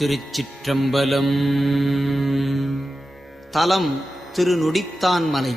திருச்சிற்றம்பலம். தலம் திருநொடித்தான் மலை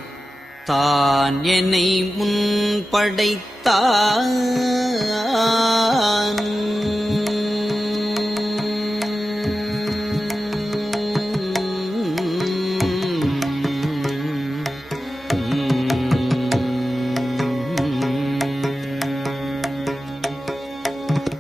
தான் என்னை முன் படைத்தான்.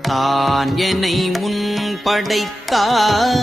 தான் என்னை படைத்தான்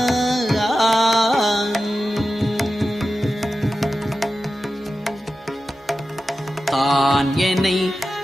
தான் என்னை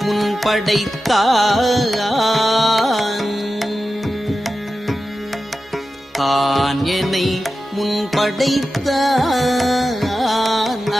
முன் படைத்தான் தான் என்னை முன் படைத்தான்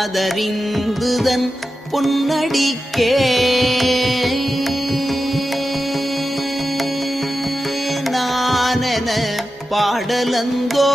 அதறிந்துதன் பொன்னடிக்கே பாடலந்தோ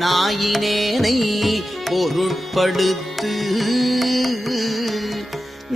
நாயினேனை பொருட்படுத்து.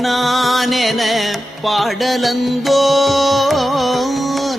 நானென பாடலந்தோ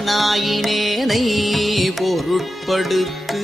நாயினேனை பொருட்படுத்து.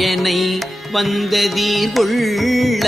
என்னை வந்ததீர்கொள்ள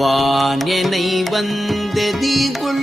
வான் என்னை வந்ததீர்கொள்ள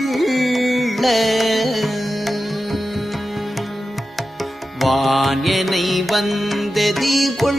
வான் என்னை வந்ததீர்கொள்ள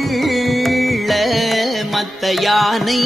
மத்த யானை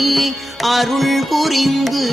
அருள் புரிந்து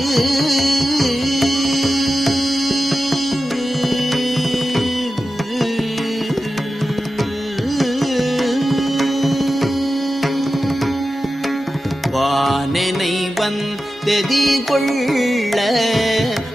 வந்ததி கொள்ள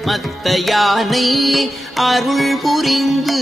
மத்த யானை அருள் புரிந்து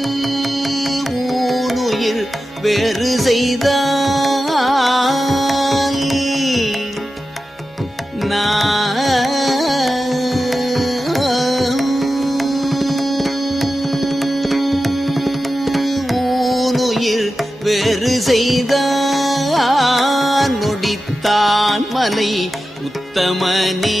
உத்தமனே.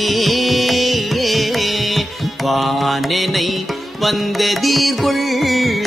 வானனை வந்ததீர்கொள்ள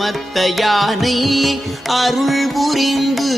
மத்த யானை அருள் புரிந்து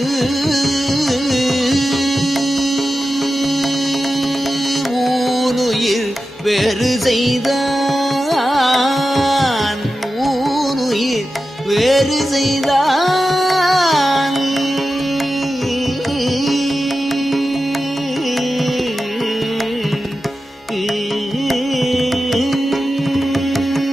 ஊனுயிர் வெறு செய்தான். ஊனுயிர் வேறு செய்தான்.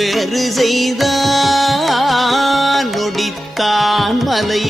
ஊனுயிர் வேறு செய்தான் நொடித்தான் மலை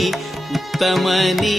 உத்தமனே.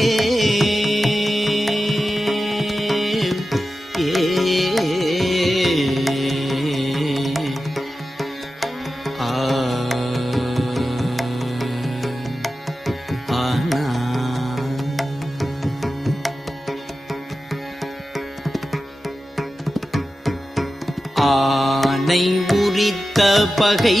வைத்த பகை.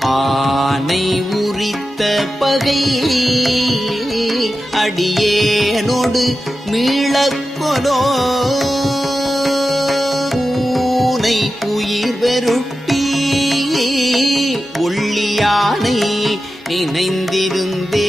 ஆனை உரித்த பகை. அடியேனோடு மீளக்கொலோ பூனை உயிர் வெருட்டி ஒள்ளியானை நினைந்திருந்தே.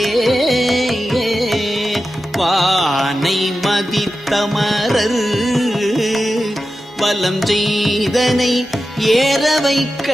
பானை மதித்தமரர் காலம் செய்தனை ஏற வைக்க.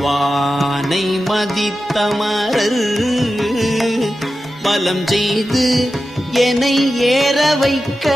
வானை மதித்தமரர் பலம் செய்து என்னை ஏற வைக்க.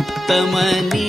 उत्तमनि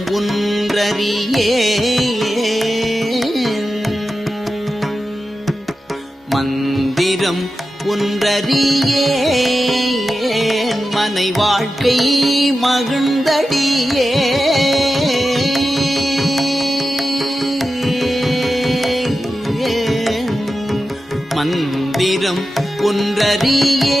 மந்திரம் ஒன்றறியே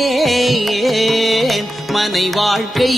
மனை வாழ்க்கை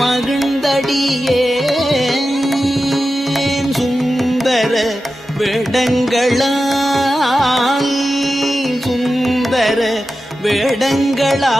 மகிழ்ந்தடியே சுந்தர வேடங்களால் சுந்தர வேடங்களா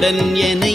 தொண்டன் எனை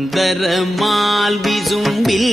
அந்தரமால் விசும்பில்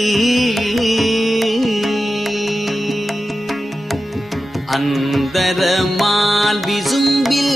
அந்தரமால் விசும்பில்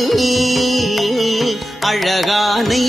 அழகானை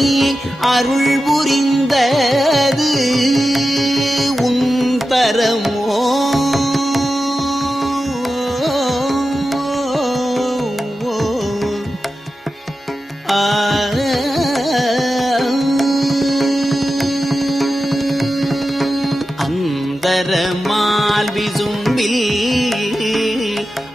அருள் புரிந்தது.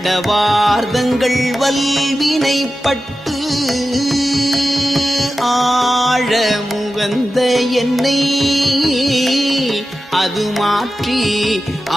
அடவார்தங்கள் வல்வினைப்பட்டு ஆழ முகந்த என்னை அது மாற்றி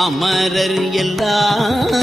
அமரர் எல்லாம்.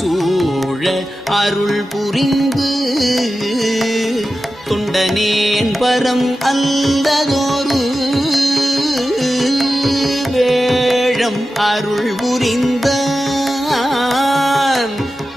சூழ அருள் புரிந்து தொண்டனேன் பரம் அல்லதோரு வேழம் அருள் புரிந்த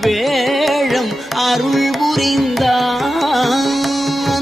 வேழம் அருள் புரிந்தான்.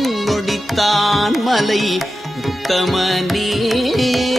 நொடித்தான் மலை உத்தமனே.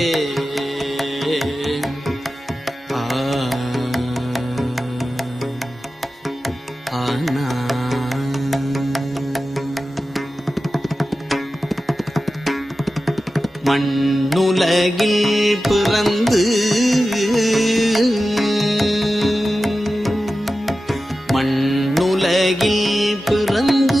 உலகில் பிறந்து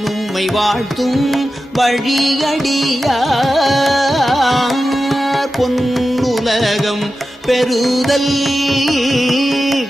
நும்மை வாழ்த்தும் வழியடியார் பொன்னுலகம் பெறுதல்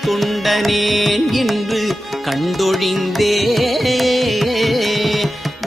கொண்டனேன் என்று கண்டொழிந்தே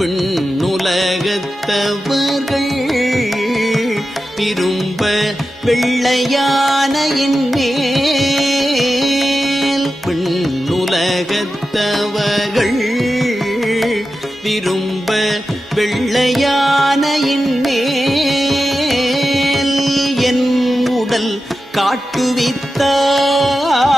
விண்ணுலகத்தவர்கள் திரும்ப வெள்ளையான மேல் வந்தவர்கள் விரும்ப வெள்ளையான மேல் என் உடல் காட்டுவித்தான்.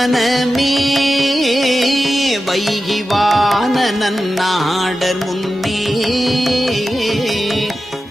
மனமே வைகிவான நன்னாடர் முன்னே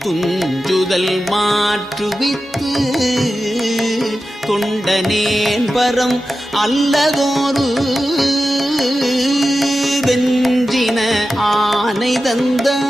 துஞ்சுதல் மாற்றுவித்து தொண்டனேன் பரம் அல்லதோரு வெஞ்சின ஆனை தந்தான்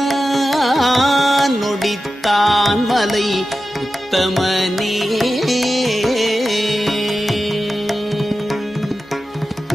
நொடித்தான் மலை உத்தமனே.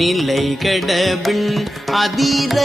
நிலை கடபின் அதிர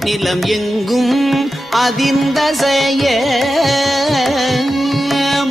நிலம் எங்கும் அதிர்ந்தசைய செய்ய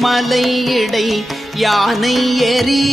மலையிடை யானை எறி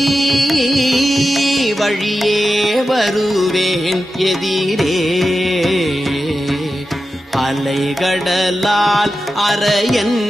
வழியே வருவேன் எதிரே. அலைகடலால் அரையன்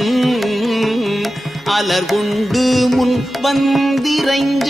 அலர்குண்டு முன் வந்திரைஞ்ச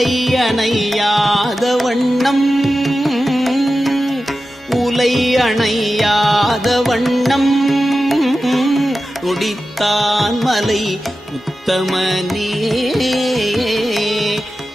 உலை அணையாத வண்ணம். உலை அணையாத வண்ணம். ஒடித்தான் மலை உத்தமனே.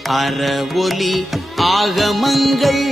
அறவொலி ஆகமங்கள்.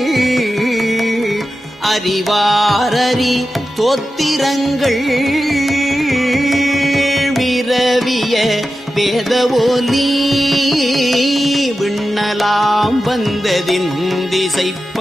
அறிவாரறி தோத்திரங்கள். விரவிய வேதவோலீ விண்ணலாம் வந்ததின் திசைப்ப.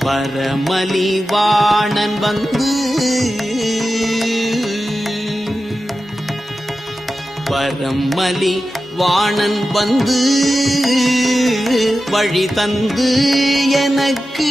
பரமலிவாணன் வந்து பரமலி வாணன் வந்து வழி தந்து எனக்கு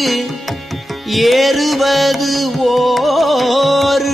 ஏறுவது ஓர்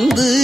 தந்து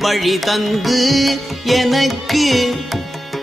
வழி தந்து எனக்கு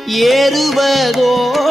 ஏறுவதோர்.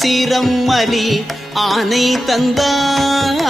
சிரம்மலி ஆனை தந்தான்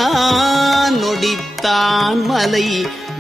நொடித்தான் மலை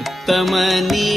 உத்தமனே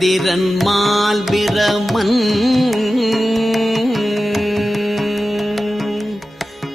சந்திரன் மால் பிரமன்.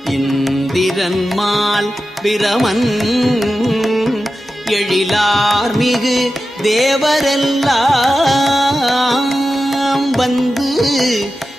இந்திரன் மால் பிரமன். எழிலார் மிகு தேவரெல்லாம் வந்து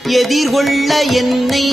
எதிர்கொள்ள என்னை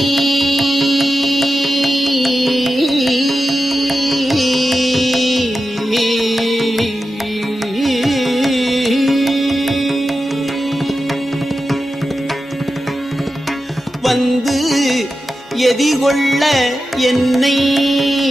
வந்து எதிகொள்ள என்னை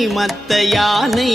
மத்த யானை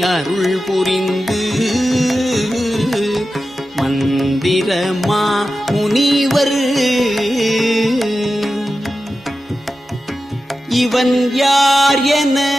அருள் புரிந்து. மந்திரமா முனிவர். இவன் யார் என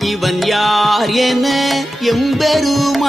இவன் யார் என எம்பெருமான்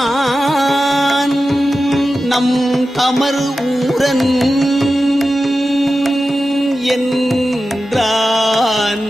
நம் தமர் ஊரன் என்றான்.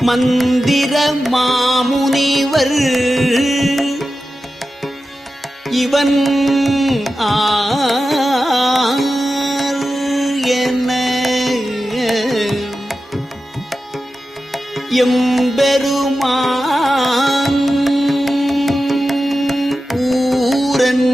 மந்திர மாமுனிவர் இவன் ஆ எம்பெருமான் ஊரன்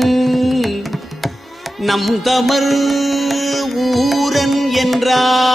நம் தமர் ஊரன் என்றார்.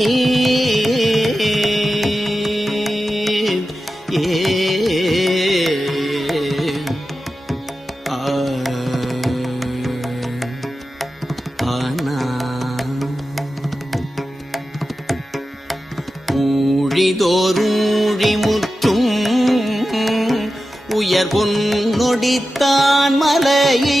உயர் பொன்னொடித்தான் மலையை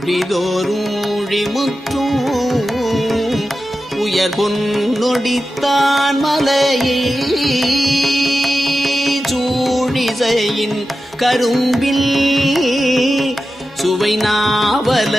ஊழிதோரூழி முற்றும் உயர் பொன்னொடித்தான் மலையை சூழிசையின் கரும்பில் சுவை நாவல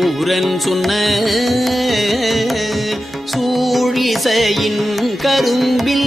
ஊரன் சொன்ன சூழிசையின் கரும்பில்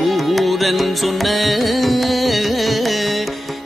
ஊரன் சொன்ன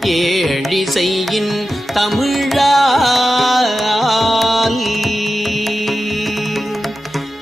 ஏழிசையின் தமிழால்.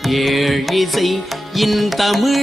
ஏழிசை இன் தமிழால்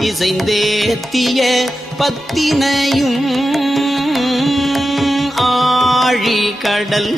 இசைந்தேத்திய பத்தினையும் ஆழி கடல்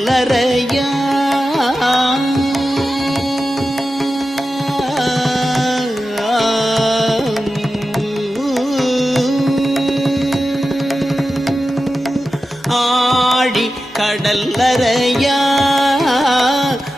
ஆழி கடல்லறையா?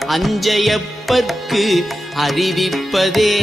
அஞ்சையப்பற்கு அறிவிப்பதே.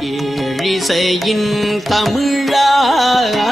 ஏழிசையின் தமிழால்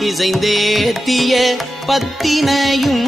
இசைந்தேத்திய பத்தினையும்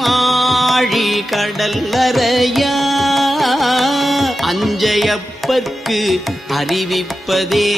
ஆழி கடல்லறையா? அஞ்சையப்பற்கு அறிவிப்பதே.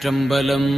त्र्यम्बलम्